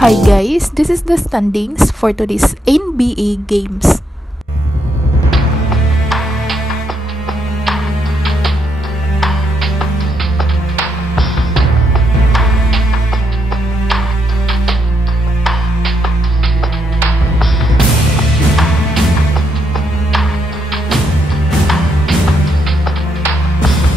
Hi guys, this is the standings for today's NBA games.